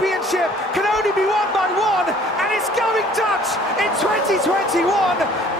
championship can only be won by one, and it's going Dutch in 2021.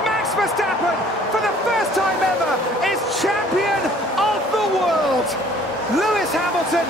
Max Verstappen, for the first time ever, is champion of the world. Lewis Hamilton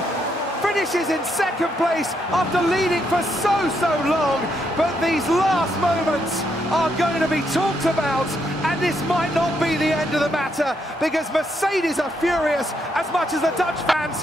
finishes in second place after leading for so, so long. But these last moments are going to be talked about, and this might not be the end of the matter because Mercedes are furious as much as the Dutch fans